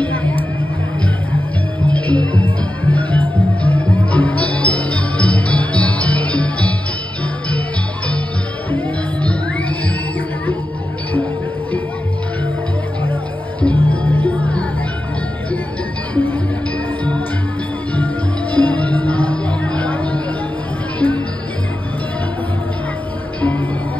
Yeah.